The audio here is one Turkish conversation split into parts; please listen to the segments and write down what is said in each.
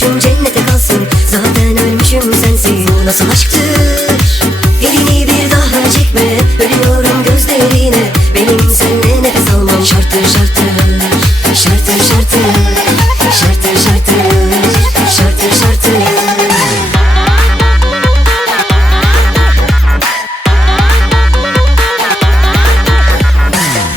Düşüm cennete kalsın. Zaten ölmüşüm sensiz Bu nasıl aşktır? Elini bir daha çekme. Ölüyor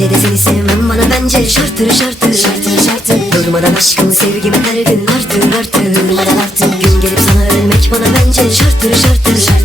Yine seni sevmem bana bence şarttır şarttır. Şarttır şarttır. Durmadan aşkım sevgimi her gün artır artır Durmadan artır Gün gelip sana ölmek bana bence şarttır şarttır şarttır.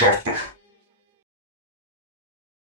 shot